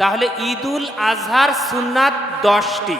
তাহলে ঈদুল আজহার সুন্নাত দশটি।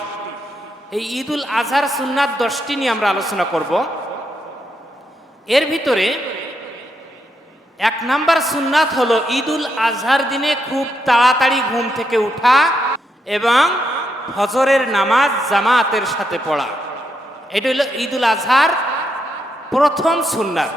এই ঈদুল আজহার সুন্নাত দশটি নিয়ে আমরা আলোচনা করব। এর ভিতরে এক নাম্বার সুন্নাত হলো ঈদুল আজহার দিনে খুব তাড়াতাড়ি ঘুম থেকে উঠা এবং ফজরের নামাজ জামাতের সাথে পড়া। এটা হলো ঈদুল আজহার প্রথম সুন্নাত।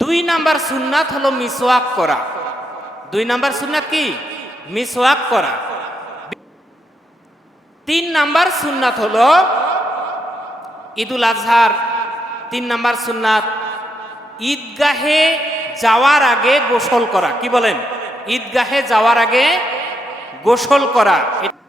দুই নাম্বার সুন্নাত হলো মিসওয়াক করা। দুই নাম্বার সুন্নাত কি? মিসওয়াক করা। তিন নাম্বার সুন্নাত হল ঈদুল আজহার। তিন নাম্বার সুন্নাত, ঈদগাহে যাওয়ার আগে গোসল করা। কি বলেন? ঈদগাহে যাওয়ার আগে গোসল করা।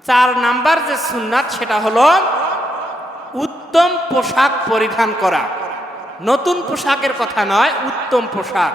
চার নাম্বার যে সুন্নাত, সেটা হলো উত্তম পোশাক পরিধান করা। নতুন পোশাকের কথা নয়, উত্তম পোশাক।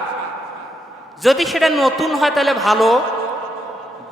যদি সেটা নতুন হয় তাহলে ভালো।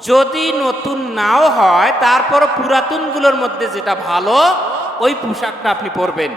যদি নতুন নাও হয়, তারপর পুরাতনগুলোর মধ্যে যেটা ভালো, ওই পোশাকটা আপনি পরবেন।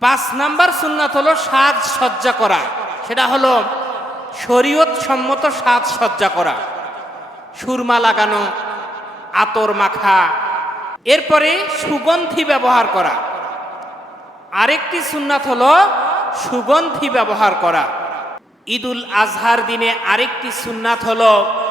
পাঁচ নাম্বার সুন্নাত হলো সাজ সজ্জা করা। সেটা হলো শরীয়ত সম্মত সাজ সজ্জা করা। সুরমা লাগানো, আতর মাখা, এরপরে সুগন্ধি ব্যবহার করা। আরেকটি সুন্নাত হলো সুগন্ধি ব্যবহার করা। ঈদুল আজহার দিনে আরেকটি সুন্নাত হলো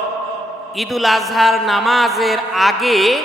ঈদুল আজহার নামাজের আগে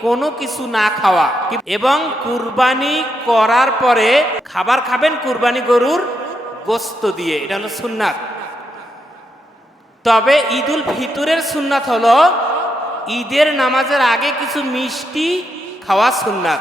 কোনো কিছু না খাওয়া। এবং কুরবানি করার পরে খাবার খাবেন কুরবানি গরুর গোস্ত দিয়ে। এটা হলো সুন্নাত। তবে ঈদুল ফিতরের সুন্নাত হলো ঈদের নামাজের আগে কিছু মিষ্টি খাওয়া সুন্নাত।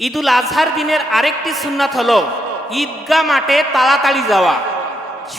ঈদুল আজহার দিনের আরেকটি সুন্নাত হলো ঈদগা মাঠে তাড়াতাড়ি যাওয়া।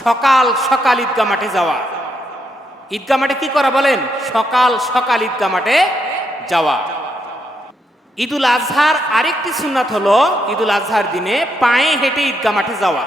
সকাল সকাল ঈদগা মাঠে যাওয়া। ঈদগা মাঠে কি করা বলেন? সকাল সকাল ঈদগা মাঠে যাওয়া। ঈদুল আজহার আরেকটি সুন্নাত হলো ঈদুল আজহার দিনে পায়ে হেঁটে ঈদগা মাঠে যাওয়া।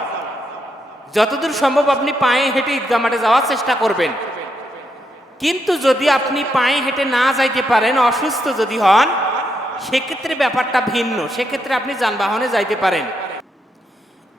যতদূর সম্ভব আপনি পায়ে হেঁটে ঈদগা মাঠে যাওয়ার চেষ্টা করবেন। কিন্তু যদি আপনি পায়ে হেঁটে না যাইতে পারেন, অসুস্থ যদি হন, সেক্ষেত্রে ব্যাপারটা ভিন্ন। সেক্ষেত্রে আপনি যানবাহনে যাইতে পারেন।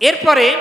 এরপরে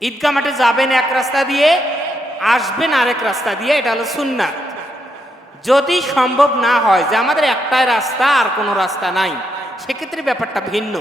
ঈদগা মাঠে যাবেন এক রাস্তা দিয়ে আসবেন আরেক রাস্তা দিয়ে, এটা হলো সুন্নাত। যদি সম্ভব না হয় যে আমাদের একটাই রাস্তা, আর কোনো রাস্তা নাই, সেক্ষেত্রে ব্যাপারটা ভিন্ন।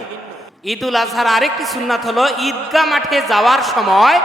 ঈদুল আজহার আরেকটি সুন্নাত হলো ঈদগা মাঠে যাওয়ার সময়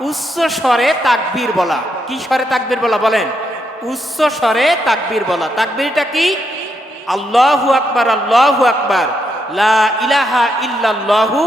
উচ্চ স্বরে তাকবীর বলা। কি স্বরে তাকবীর বলা বলেন? উচ্চ স্বরে তাকবীর বলা। তাকবীরটা কি? আল্লাহু আকবার আল্লাহু আকবার। লা ইলাহা ইল্লাল্লাহু,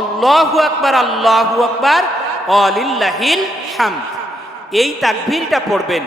আল্লাহু আকবার আল্লাহু আকবার অলিল্লাহিল হামদ। এই তাকবীরটা পড়বেন।